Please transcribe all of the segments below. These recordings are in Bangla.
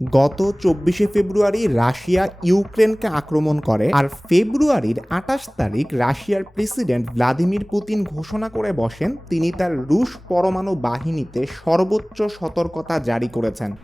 গত চব্বিশে ফেব্রুয়ারি রাশিয়া ইউক্রেনকে আক্রমণ করে আর ফেব্রুয়ারির আঠাশ তারিখ রাশিয়ার প্রেসিডেন্ট ভ্লাদিমির পুতিন ঘোষণা করে বসেন তিনি তার রুশ পরমাণু বাহিনীতে সর্বোচ্চ সতর্কতা জারি করেছেন।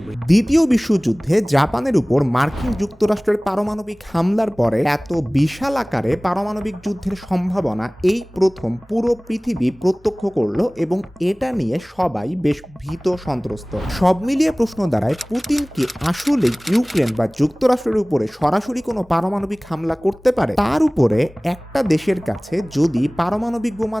দ্বিতীয় বিশ্বযুদ্ধে জাপানের উপর মার্কিন যুক্তরাষ্ট্রের পারমাণবিক হামলার পরে এত বিশাল আকারে পারমাণবিক যুদ্ধের সম্ভাবনা এই প্রথম পুরো পৃথিবী প্রত্যক্ষ করল এবং এটা নিয়ে সবাই বেশ ভীত সন্ত্রস্ত। সব মিলিয়ে প্রশ্ন দাঁড়ায়, পুতিন কি আসলে ইউক্রেন বা যুক্তরাষ্ট্রের উপরে সরাসরি কোনো পারমাণবিক হামলা করতে পারে? তার উপরে একটা দেশের কাছে যদি পারমাণবিক বোমা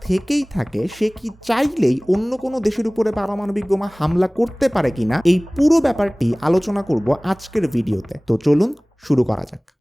থেকেই থাকে, সে কি চাইলেই অন্য কোনো দেশের উপরে পারমাণবিক বোমা হামলা করতে পারে কিনা? এই পুরো ব্যাপারটি আলোচনা করব আজকের ভিডিওতে। তো চলুন শুরু করা যাক।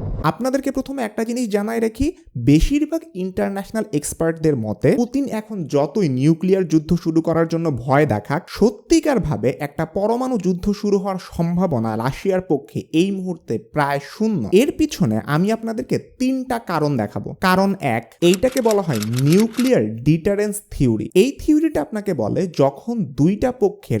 আপনাদেরকে প্রথমে একটা জিনিস জানাই রাখি, বেশিরভাগ ইন্টারন্যাশনাল এক্সপার্টদের মতে পুতিন এখন যতই নিউক্লিয়ার যুদ্ধ শুরু করার জন্য ভয় দেখাক সত্যিকার ভাবে একটা পরমাণু যুদ্ধ শুরু হওয়ার সম্ভাবনা রাশিয়ার পক্ষে এই মুহূর্তে প্রায় শূন্য। এর পিছনে আমি আপনাদেরকে তিনটা কারণ দেখাবো। কারণ এক, এইটাকে বলা হয় নিউক্লিয়ার ডিটারেন্স থিওরি এই থিওরিটা আপনাকে বলে যখন দুইটা পক্ষের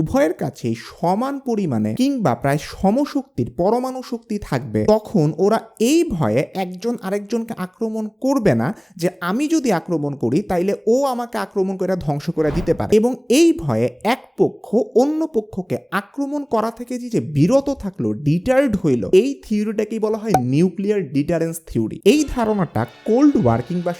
উভয়ের কাছে সমান পরিমাণে কিংবা প্রায় সমশক্তির, পরমাণু শক্তি থাকবে, তখন ওরা এই ভয়ে একজন আরেকজনকে আক্রমণ করবে না যে আমি যদি আক্রমণ করি, তাইলে ও আমাকে আক্রমণ করে ধ্বংস করে দিতে পারে। এবং এই ভয়ে এক পক্ষ অন্য পক্ষকে আক্রমণ করা থেকে যে বিরত থাকল, ডিটার্ড হইল, এই থিওরিটাকেই বলা হয়? Nuclear deterrence theory. এই ধারণাটা কোল্ড ওয়ার কিংবা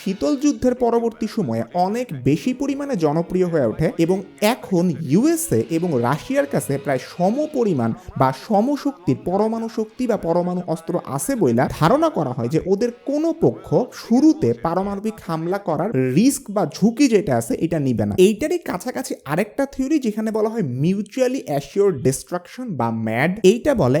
শীতল যুদ্ধের পরবর্তী সময়ে অনেক বেশি পরিমাণে জনপ্রিয় হয়ে ওঠে এবং এখন ইউএসএ এবং রাশিয়ার কাছে প্রায় সম পরিমাণ বা সমশক্তির পরমাণু শক্তি বা পরমাণু অস্ত্র আছে বইলা ধারণা করা হয় যে ওদের কোনো পক্ষ শুরুতে পারমাণবিক হামলা করার রিস্ক বা ঝুঁকি যেটা আছে, এটা নিবে না। এইটারই কাছাকাছি আরেকটা থিওরি যেখানে বলা হয় মিউচুয়ালি অ্যাসিওর ডিস্ট্রাকশন বা ম্যাড। এইটা বলে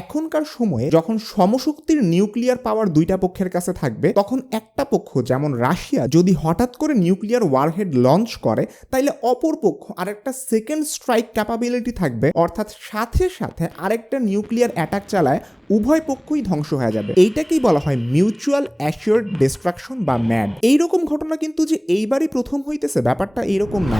এখনকার সময়ে যখন সমশক্তির নিউক্লিয়ার পাওয়ার দুইটা পক্ষের কাছে থাকবে, তখন একটা পক্ষ যেমন রাশিয়া যদি হঠাৎ করে নিউক্লিয়ার ওয়ারহেড লঞ্চ করে, তাইলে অপর পক্ষ আরেকটা সেকেন্ড স্ট্রাইক ক্যাপাবিলিটি থাকবে, অর্থাৎ সাথে সাথে আরেকটা নিউক্লিয়ার অ্যাটাক চালায় উভয় পক্ষই ধ্বংস হয়ে যাবে। এইটাকেই বলা হয় মিউচুয়াল অ্যাসিওর ডিস্ট্রাকশন বা ম্যাড এইরকম ঘটনা কিন্তু যে এইবারই প্রথম হইতেছে, ব্যাপারটা এইরকম না।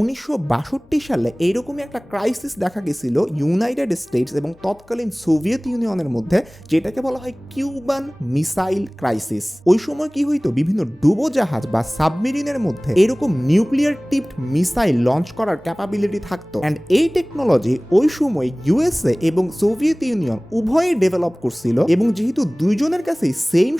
উনিশশো বাষট্টি সালে এইরকমই একটা ক্রাইসিস দেখা গেছিল ইউনাইটেড স্টেটস এবং তৎকালীন সোভিয়েত ইউনিয়নের মধ্যে, যেটাকে বলা হয় কিউবান মিসাইল ক্রাইসিস ওই সময় কি হইতো? বিভিন্ন ডুবোজাহাজ বা সাবমেরিনের মধ্যে এরকম নিউক্লিয়ার টিপড মিসাইল লঞ্চ করার ক্যাপাবিলিটি থাকতো। অ্যান্ড এই টেকনোলজি ওই সময় ইউএসএ এবং সোভিয়েত ইউনিয়ন উভয়ই ডেভেলপ করছিল এবং যেহেতু দুইজনের কাছেই সেম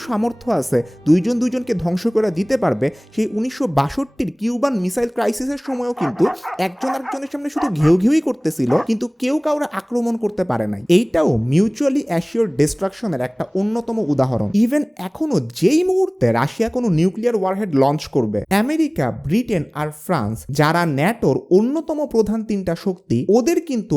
সামর্থ্য আছে দুইজন দুইজনকে ধ্বংস করে দিতে পারবে সেই উনিশশো বাষট্টির কিউবান মিসাইল ক্রাইসিসের সময়ও কিন্তু একজন আরেকজনের সামনে শুধু ঘেউ ঘেউই করতেছিল কিন্তু কেউ কাউরে আক্রমণ করতে পারে নাই এইটাও মিউচুয়ালি অ্যাসিওর ডিস্ট্রাকশনের একটা অন্যতম উদাহরণ ইভেন এখনও যেই মুহূর্তে রাশিয়া কোনো নিউক্লিয়ার ওয়ারহেড লঞ্চ করবে আমেরিকা ব্রিটেন আর ফ্রান্স যারা ন্যাটোর অন্যতম প্রধান তিনটা শক্তি ওদের কিন্তু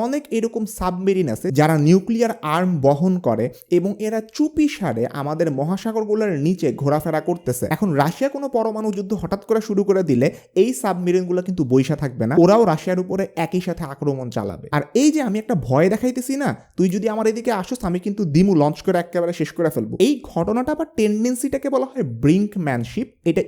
অনেক এরকম সাবমেরিন আছে যারা নিউক্লিয়ার আর্ম বহন করে এবং এরা চুপি সারে আমাদের মহাসাগরগুলোর নিচে ঘোরাফেরা করতেছে। এখন রাশিয়া কোনো পরমাণু যুদ্ধ হঠাৎ করে শুরু করে দিলে এই সাবমেরিনগুলো কিন্তু বৈশা থাকবে না। ওরাও রাশিয়ার উপরে একই সাথে আক্রমণ চালাবে। আর এই যে আমি একটা ভয় দেখাইতেছি না, তুই যদি আমার এদিকে আসোস, আমি কিন্তু দিমু লঞ্চ করে একেবারে শেষ করে ফেলব। এই ঘটনাটা বা টেন্ডেন্সিটাকে বলা হয় ব্রিঙ্ক ম্যানশিপ এটা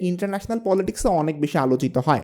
ইন্টারন্যাশনাল পলিটিক্সে অনেক বেশি আলোচিত হয়।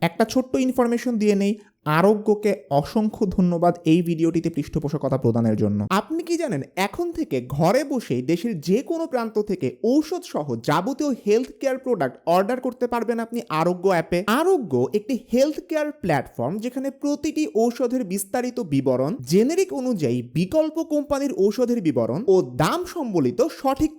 একটা ছোট্ট ইনফরমেশন দিয়ে নেই আরোগ্যকে অসংখ্য ধন্যবাদ এই ভিডিওটিতে পৃষ্ঠপোষকতা প্রদানের জন্য। আপনি কি জানেন, এখন থেকে ঘরে বসেই দেশের যে কোনো প্রান্ত থেকে ঔষধ সহ যাবতীয় হেলথ কেয়ার প্রোডাক্ট অর্ডার করতে পারবেন আপনি আরোগ্য অ্যাপে আরোগ্য একটি হেলথ কেয়ার প্ল্যাটফর্ম যেখানে প্রতিটি ঔষধের বিস্তারিত বিবরণ জেনেরিক অনুযায়ী বিকল্প কোম্পানির ঔষধের বিবরণ ও দাম সম্বলিত সঠিক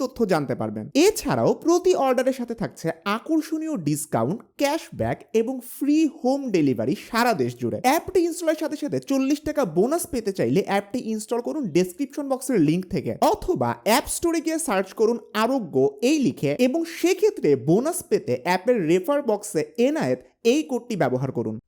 তথ্য জানতে পারবেন। এছাড়াও প্রতি অর্ডারের সাথে থাকছে আকর্ষণীয় ডিসকাউন্ট ক্যাশব্যাক এবং ফ্রি হোম ডেলিভারি সারা দেশ জুড়ে। অ্যাপটি ইনস্টলের সাথে সাথে চল্লিশ টাকা বোনাস পেতে চাইলে অ্যাপটি ইনস্টল করুন ডেসক্রিপশন বক্সের লিঙ্ক থেকে। অথবা অ্যাপ স্টোরে গিয়ে সার্চ করুন আরোগ্য, এই লিখে এবং সেক্ষেত্রে বোনাস পেতে অ্যাপের রেফার বক্সে এনায়েত এই কোডটি ব্যবহার করুন।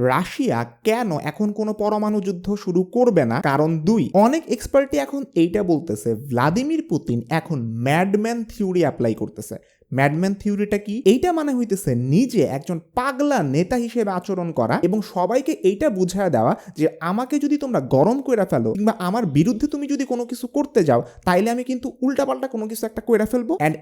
রাশিয়া কেন এখন কোনো পরমাণু যুদ্ধ শুরু করবে না? কারণ দুই, অনেক এক্সপার্টই এখন এইটা বলতেছে, ভ্লাদিমির পুতিন এখন ম্যাডম্যান থিওরি অ্যাপ্লাই করতেছে। ম্যাডম্যান থিওরিটা কি? এইটা মানে হইতেছে নিজে একজন পাগলা নেতা হিসেবে আচরণ করা এবং সবাইকে এইটা বুঝায় দেওয়া যে আমাকে যদি তোমরা গরম করে ফেলো কিংবা আমার বিরুদ্ধে তুমি যদি কোনো কিছু করতে যাও, তাইলে আমি কিন্তু উল্টাপাল্টা কোনো কিছু একটা করে ফেলব। অ্যান্ড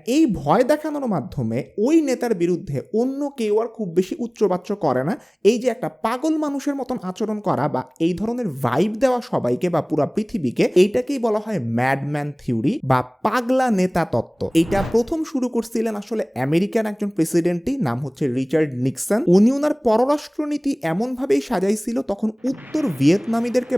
এই ভয় দেখানোর মাধ্যমে ওই নেতার বিরুদ্ধে অন্য কেউ আর খুব বেশি উচ্চবাচ্য করে না। এই যে একটা পাগল মানুষের মতন আচরণ করা বা এই ধরনের ভাইব দেওয়া সবাইকে বা পুরা পৃথিবীকে, এইটাকেই বলা হয় ম্যাডম্যান থিওরি বা পাগলা নেতা তত্ত্ব। এইটা প্রথম শুরু করছিলেন আসলে আমেরিকান একজন প্রেসিডেন্টই, নাম হচ্ছে রিচার্ড নিক্সন। উনি ওনার পররাষ্ট্রনীতি এমনভাবেই সাজাইছিল, তখন উত্তর ভিয়েতনামীদেরকে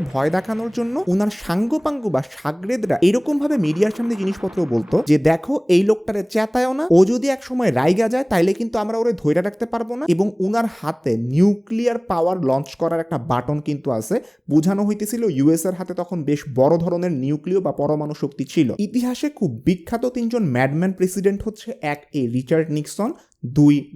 ভয় দেখানোর জন্য ওনার সাঙ্গপাঙ্গ বা সাগরেদরা এরকম ভাবে মিডিয়ার সামনে জিনিসপত্র বলতো যে, দেখো, এই লোকটারে চেতায়ও না, ও যদি এক সময় রাইগা যায়, তাইলে কিন্তু আমরা ওরে ধৈর্য রাখতে পারব না। এবং উনার হাতে নিউক্লিয়ার পাওয়ার লঞ্চ করার একটা বাটন কিন্তু আছে। বোঝানো হইতেছিল ইউএস এর হাতে তখন বেশ বড় ধরনের নিউক্লিয় বা পরমাণু শক্তি ছিল। ইতিহাসে খুব বিখ্যাত তিনজন ম্যাডম্যান প্রেসিডেন্ট হচ্ছে এক এই রিচার্ড নিক্সন দুই,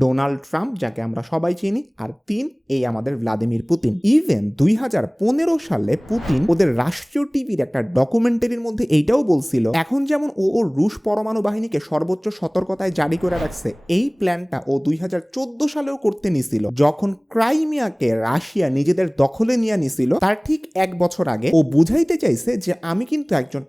ডোনাল্ড ট্রাম্প, যাকে আমরা সবাই চিনি, আর তিন, এই আমাদের ভ্লাদিমির পুতিন। ইভেন দুই হাজার পনেরো সালে পুতিন ওদের রাষ্ট্রীয় টিভির একটা ডকুমেন্টারির মধ্যে এইটাও বলছিল, এখন যেমন ও ওর রুশ পরমাণু বাহিনীকে সর্বোচ্চ সতর্কতায় জারি করে রাখছে, এই প্ল্যানটা ও দুই হাজার চোদ্দ সালেও করতে নিছিল। যখন ক্রাইমিয়াকে রাশিয়া নিজেদের দখলে নিয়ে নিছিল তার ঠিক এক বছর আগে ও বুঝাইতে চাইছে যে আমি কিন্তু একজন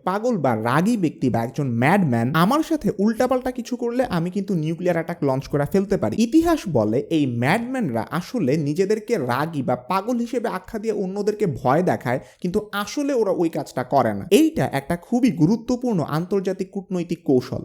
পাগল বা রাগী ব্যক্তি বা একজন ম্যাডম্যান আমার সাথে উল্টাপাল্টা কিছু করলে আমি কিন্তু নিউক্লিয়ার অ্যাটাক লঞ্চ করে ফেলতে পারি। ইতিহাস বলে এই ম্যাডম্যানরা আসলে নিজেদেরকে রাগী বা পাগল হিসেবে আখ্যা দিয়ে অন্যদেরকে ভয় দেখায়, কিন্তু আসলে ওরা ওই কাজটা করে না। এইটা একটা খুবই গুরুত্বপূর্ণ আন্তর্জাতিক কূটনৈতিক কৌশল।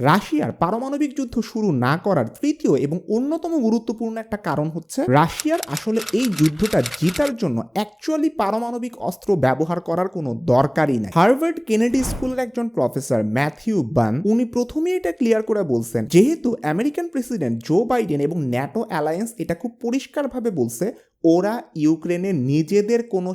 রাশিয়ার পারমাণবিক যুদ্ধ শুরু না করার তৃতীয় এবং অন্যতম গুরুত্বপূর্ণ একটা কারণ হচ্ছে রাশিয়ার আসলে এই যুদ্ধটা জিতার জন্য অ্যাকচুয়ালি পারমাণবিক অস্ত্র ব্যবহার করার কোনো দরকারই নাই। হার্ভার্ড কেনেডি স্কুলের একজন প্রফেসর ম্যাথিউ বান উনি প্রথমেই এটা ক্লিয়ার করে বলছেন, যেহেতু আমেরিকান প্রেসিডেন্ট জো বাইডেন এবং ন্যাটো অ্যালায়েন্স এটা খুব পরিষ্কারভাবে বলছে, ওরা ইউক্রেনে নিজেদের কোনো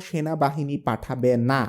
সেনাবাহিনী পাঠাবে না।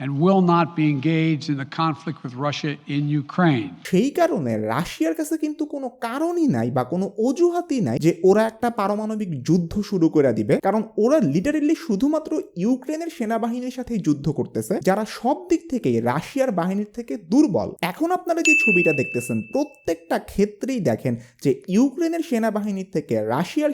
And will not be engaged in the conflict with Russia in Ukraine. সেই কারণে রাশিয়ার কাছে কিন্তু কোনো কারণই নাই বা কোনো অজুহাতই নাই যে ওরা একটা পারমাণবিক যুদ্ধ শুরু করে দিবে। কারণ ওরা লিটারেলি শুধুমাত্র ইউক্রেনের সেনাবাহিনীর সাথে যুদ্ধ করতেছে, যারা সব দিক থেকে রাশিয়ার বাহিনীর থেকে দুর্বল। এখন আপনারা যে ছবিটা দেখতেছেন, প্রত্যেকটা ক্ষেত্রেই দেখেন যে ইউক্রেনের সেনাবাহিনীর থেকে রাশিয়ার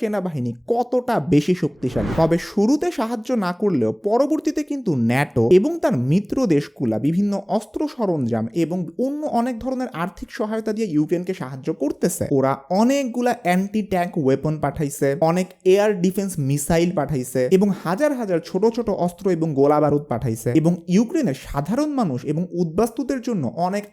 সেনাবাহিনী কতটা বেশি শক্তিশালী। তবে শুরুতে সাহায্য না করলেও পরবর্তীতে কিন্তু ন্যাটো এবং তার মিত্র দেশগুলা বিভিন্ন অস্ত্র সরঞ্জাম এবং অন্য অনেক ধরনের আর্থিক সহায়তা দিয়ে ইউক্রেনকে সাহায্য করতেছে। ওরা অনেকগুলা অ্যান্টি ট্যাঙ্ক ওয়েপন পাঠাইছে, অনেক এয়ার ডিফেন্স মিসাইল পাঠাইছে এবং হাজার হাজার ছোট ছোট অস্ত্র এবং গোলা বারুদ পাঠাইছে এবং ইউক্রেনের সাধারণ মানুষ এবং উদ্বাস্তুদের জন্য অনেক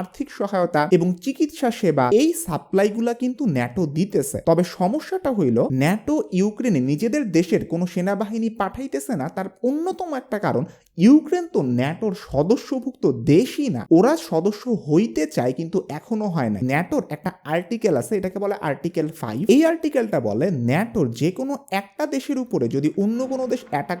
আর্থিক সহায়তা এবং চিকিৎসা সেবা এই সাপ্লাইগুলা কিন্তু ন্যাটো দিতেছে। তবে সমস্যাটা হইল ন্যাটো ইউক্রেনে নিজেদের দেশের কোনো সেনাবাহিনী পাঠাইতেছে না, তার অন্যতম একটা কারণ, ইউক্রেন তো ন্যাটোর সদস্যভুক্ত দেশই না। ওরা সদস্য হইতে চায়, কিন্তু এখনও হয় না ন্যাটোর একটা আর্টিকেল আছে, এটাকে বলে আর্টিকেল ফাইভ এই আর্টিকেলটা বলে, ন্যাটোর যে কোনো একটা দেশের উপরে যদি অন্য কোনো দেশ অ্যাটাক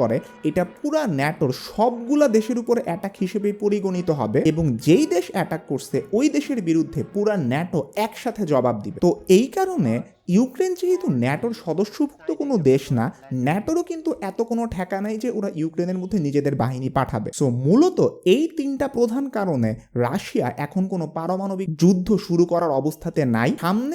করে, এটা পুরা ন্যাটোর সবগুলা দেশের উপরে অ্যাটাক হিসেবে পরিগণিত হবে এবং যেই দেশ অ্যাটাক করছে, ওই দেশের বিরুদ্ধে পুরা ন্যাটো একসাথে জবাব দিবে। তো এই কারণে ইউক্রেন যেহেতু ন্যাটোর সদস্যভুক্ত কোনো দেশ না, ন্যাটোরও কিন্তু এত কোনো ঠেকা নাই যে ওরা ইউক্রেনের মধ্যে নিজেদের বাহিনী পাঠাবে। সো মূলত এই তিনটা প্রধান কারণে রাশিয়া এখন কোনো পারমাণবিক যুদ্ধ শুরু করার অবস্থাতে নাই। সামনে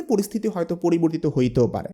পরিস্থিতি হয়তো পরিবর্তিত হইতেও পারে।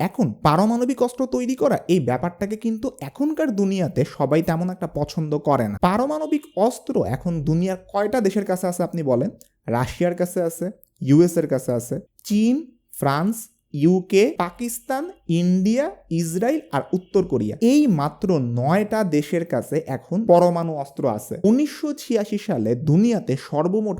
এখন পারমাণবিক অস্ত্র তৈরি করা এই ব্যাপারটাকে কিন্তু এখনকার দুনিয়াতে সবাই তেমন একটা পছন্দ করে না। পারমাণবিক অস্ত্র এখন দুনিয়ার কয়টা দেশের কাছে আছে আপনি বলেন? রাশিয়ার কাছে আছে ইউএস এর কাছে আছে, চীন France UK Pakistan, India Israel আর উত্তর কোরিয়া। এই মাত্র নয়টা দেশের কাছে এখন পরমাণু অস্ত্র আছে। উনিশশো ছিয়াশি সালে দুনিয়াতে সর্বমোট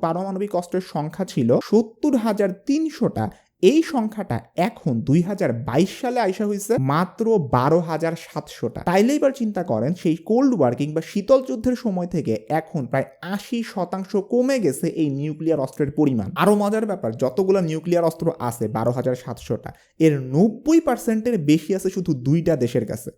পারমাণবিক অস্ত্রের সংখ্যা ছিল সত্তর হাজার তিনশোটা এই সংখ্যাটা এখন দুই হাজার বাইশ সালে আইসা হয়েছে মাত্র বারো হাজার সাতশোটা। তাইলে এবার চিন্তা করেন, সেই কোল্ড ওয়ার কিংবা শীতল যুদ্ধের সময় থেকে এখন প্রায় আশি শতাংশ কমে গেছে এই নিউক্লিয়ার অস্ত্রের পরিমাণ। আরও মজার ব্যাপার, যতগুলো নিউক্লিয়ার অস্ত্র আছে বারো হাজার সাতশোটা, এর নব্বই পার্সেন্টের বেশি আছে শুধু দুইটা দেশের কাছে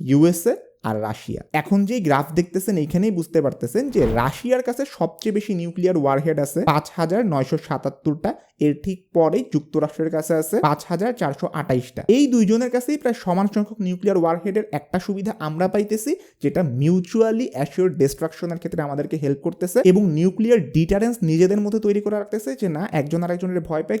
ইউএসএ আর রাশিয়া। এখন যেই গ্রাফ দেখতেছেন, এইখানেই বুঝতে পারতেছেন যে রাশিয়ার কাছে সবচেয়ে বেশি নিউক্লিয়ার ওয়ারহেড আছে পাঁচ হাজার নয়শো সাতাত্তরটা। এর ঠিক পরে যুক্তরাষ্ট্রের কাছে আছে পাঁচ হাজার চারশো আঠাইশটা। এই দুইজনের কাছেই প্রায় সমান সংখ্যক নিউক্লিয়ার ওয়ারহেডের একটা সুবিধা আমরা পাইতেছি, যেটা মিউচুয়ালি অ্যাসিওর ডিস্ট্রাকশনের ক্ষেত্রে আমাদেরকে হেল্প করতেছে এবং নিউক্লিয়ার ডিটারেন্স নিজেদের মধ্যে তৈরি করে রাখতেছে যে না, একজন আরেকজনের ভয় পায়,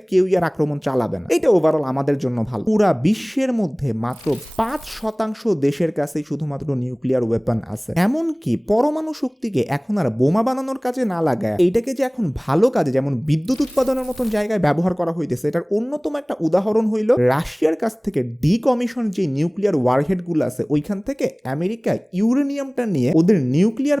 কেউই আর আক্রমণ চালাবে না। এটা ওভারঅল আমাদের জন্য ভালো। পুরা বিশ্বের মধ্যে মাত্র পাঁচ শতাংশ দেশের কাছেই শুধুমাত্র নিউক্লিয়ার ওয়েপন আছে। এমনকি পরমাণু শক্তিকে এখন আর বোমা বানানোর কাজে না লাগায়। এইটাকে যে এখন ভালো কাজে, যেমন বিদ্যুৎ উৎপাদনের মতন জায়গায় ব্যবহার করা হইতেছে, এটার অন্যতম একটা উদাহরণ হইল রাশিয়ার কাছ থেকে ডিকমিশন যে নিউক্লিয়ার ওয়ারহেডগুলো আছে, ওইখান থেকে আমেরিকা ইউরেনিয়ামটা নিয়ে ওদের নিউক্লিয়ার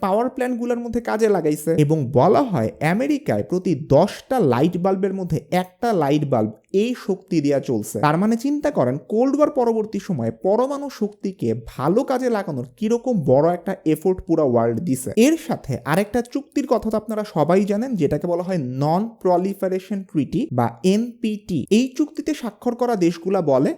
পাওয়ার প্ল্যান্টগুলোর মধ্যে কাজে লাগাইছে। এবং বলা হয়, আমেরিকায় প্রতি দশটা লাইট বাল্বের মধ্যে একটা লাইট বাল্ব এই শক্তি দেওয়া চলছে। তার মানে চিন্তা করেন কোল্ড ওয়ার পরবর্তী সময়ে পরমাণু শক্তিকে ভালো কাজে লাগানোর কীরকম বড় একটা এফোর্ট পুরো ওয়ার্ল্ড দিছে। এর সাথে আরেকটা চুক্তির কথা তো আপনারা সবাই জানেন, যেটাকে বলা হয় নন প্রলিফারেশন ট্রিটি বা এনপিটি এই চুক্তিতে স্বাক্ষর করা দেশগুলা বলে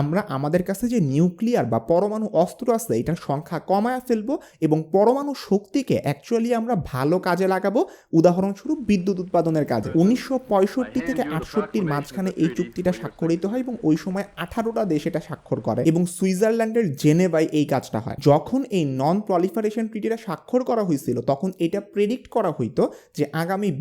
আমরা আমাদের কাছে যে নিউক্লিয়ার বা পরমাণু অস্ত্র আছে এটার সংখ্যা কমায় ফেলব এবং পরমাণু শক্তিকে অ্যাকচুয়ালি আমরা ভালো কাজে লাগাবো। উদাহরণস্বরূপ বিদ্যুৎ উৎপাদনের কাজে। উনিশশো পঁয়ষট্টি থেকে আটষট্টির মাঝখানে এই চুক্তিটা স্বাক্ষরিত হয় এবং ওই সময় আঠারোটা দেশ এটা স্বাক্ষর করে এবং সুইজারল্যান্ডের জেনেভায় এই কাজটা হয়। যখন এই নন প্রলিফারেশন ট্রিটিটা স্বাক্ষর করা হয়েছিল তখন এটা প্রেডিক্ট করা হইতো যে আগামী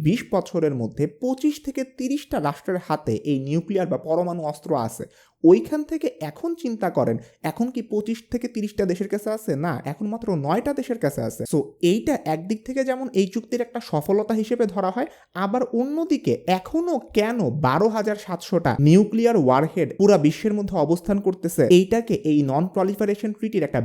বিশ বছরের মধ্যে পঁচিশ থেকে তিরিশটা রাষ্ট্রের হাতে এই নিউক্লিয়ার বা পরমাণু অস্ত্র আছে। ওইখান থেকে এখন চিন্তা করেন, এখন কি পঁচিশ থেকে তিরিশটা দেশের কাছে আছে? না, এখন মাত্র নয়টা দেশের কাছে আছে। সো এইটা একদিক থেকে যেমন এই চুক্তির একটা সফলতা হিসেবে ধরা হয়, আবার অন্যদিকে এখনও কেন বারো হাজার সাতশোটা নিউক্লিয়ার ওয়ারহেড পুরা বিশ্বের মধ্যে অবস্থান করতেছে, এইটাকে এই নন প্রলিফারেশন ট্রিটির একটা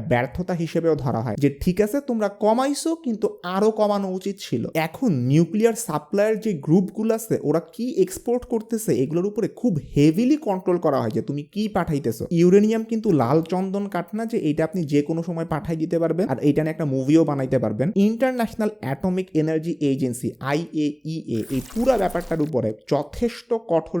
ব্যর্থতা হিসেবেও ধরা হয়। যে ঠিক আছে, তোমরা কমাইছো, কিন্তু আরও কমানো উচিত ছিল। এখন নিউক্লিয়ার সাপ্লায়ার যে গ্রুপগুলো আছে, ওরা কি এক্সপোর্ট করতেছে, এগুলোর উপরে খুব হেভিলি কন্ট্রোল করা হয় যে তুমি কি পাঠাইতেছো ইউরেনিয়াম কিন্তু লাল চন্দন কাঠ না যে এটা আপনি যে কোনো সময় পাঠাই দিতে পারবেন, আর এটা নিয়ে একটা মুভিও বানাইতে পারবেন। International Atomic Energy Agency IAEA এই পুরো ব্যাপারটার উপরে যথেষ্ট কঠোর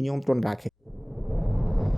নিয়ন্ত্রণ রাখে।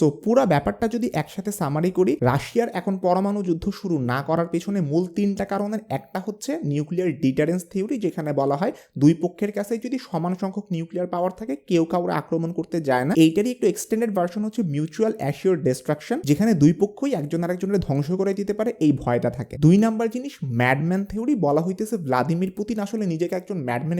তো পুরো ব্যাপারটা যদি একসাথে সামারি করি, রাশিয়ার এখন পরমাণু যুদ্ধ শুরু না করার পেছনে মূল তিনটা কারণের একটা হচ্ছে নিউক্লিয়ার ডিটারেন্স থিওরি যেখানে বলা হয় দুই পক্ষের কাছে যদি সমান সংখ্যক নিউক্লিয়ার পাওয়ার থাকে, কেউ কাউরে আক্রমণ করতে যায় না। এইটারই একটু এক্সটেন্ডেড ভার্সন হচ্ছে মিউচুয়াল অ্যাসিওর ডিস্ট্রাকশন যেখানে দুই পক্ষই একজন আরেকজনের ধ্বংস করে দিতে পারে, এই ভয়টা থাকে। দুই নাম্বার জিনিস ম্যাডম্যান থিওরি বলা হইতেছে ভ্লাদিমির পুতিন আসলে নিজেকে একজন ম্যাডম্যান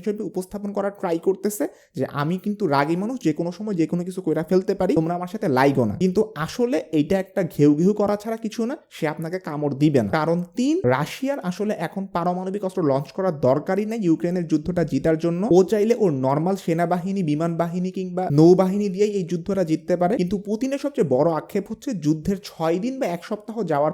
হিসেবে উপস্থাপন করার ট্রাই করতেছে, যে আমি কিন্তু রাগী মানুষ যে কোনো সময় যে কোনো কিছু কইরা ফেলতে পারি, তোমরা আমার সাথে লাইগো না। কিন্তু আসলে এইটা একটা ঘেউ ঘেউ করা ছাড়া কিছু না, সে আপনাকে কামড় দিবে না। কারণ তিন, রাশিয়ার আসলে এখন পারমাণবিক অস্ত্র লঞ্চ করার দরকারই নাই ইউক্রেনের যুদ্ধটা জিতার জন্য। ও চাইলে ওর নর্মাল সেনাবাহিনী, বিমান বাহিনী কিংবা নৌবাহিনী দিয়েই এই যুদ্ধটা জিততে পারে। কিন্তু পুতিনের সবচেয়ে বড় আক্ষেপ হচ্ছে যুদ্ধের ছয় দিন বা এক সপ্তাহ যাওয়ার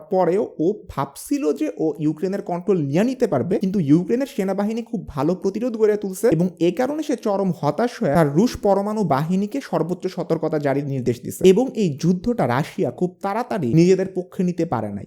পরেও ও ভাবছিল যে ও ইউক্রেনের কন্ট্রোল নিয়ে নিতে পারবে। কিন্তু ইউক্রেনের সেনাবাহিনী খুব ভালো প্রতিরোধ গড়ে তুলছে এবং এ কারণে সে চরম হতাশ হয়ে তার রুশ পরমাণু বাহিনীকে সর্বোচ্চ সতর্কতা জারির নির্দেশ দিচ্ছে এবং এই যুদ্ধটা রাশিয়া খুব তাড়াতাড়ি নিজেদের পক্ষে নিতে পারে নাই।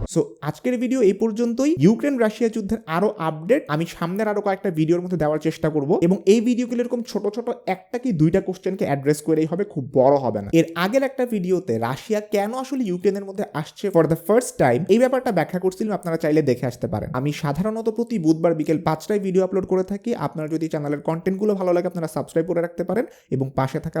সো আজকের ভিডিও এই পর্যন্তই। ইউক্রেন রাশিয়া যুদ্ধের আরও আপডেট আমি সামনের আরও কয়েকটা ভিডিওর মধ্যে দেওয়ার চেষ্টা করব। এবং এই ভিডিওগুলো এরকম ছোট ছোট একটা কি দুইটা কোশ্চেনকে অ্যাড্রেস করেই হবে, খুব বড় হবে না। এর আগের একটা ভিডিওতে রাশিয়া কেন আসলে ইউক্রেনের মধ্যে আসছে ফর দ্য ফার্স্ট টাইম এই ব্যাপারটা ব্যাখ্যা করছিলাম, আপনারা চাইলে দেখে আসতে পারেন। আমি সাধারণত প্রতি বুধবার বিকেল পাঁচটায় ভিডিও আপলোড করে থাকি। আপনার যদি চ্যানেলের কন্টেন্টগুলো ভালো লাগে, আপনারা সাবস্ক্রাইব করে রাখতে পারেন। এবং পাশে থাকা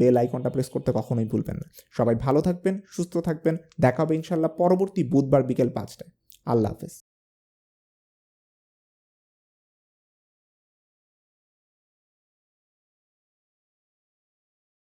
বেল আইকনটা প্রেস করতে কখনোই ভুলবেন না। সবাই ভালো থাকবেন, সুস্থ থাকবেন। দেখা হবে ইনশাল্লাহ পরবর্তী বুধবার বিকেল পাঁচটায় আল্লাহ হাফেজ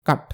কাট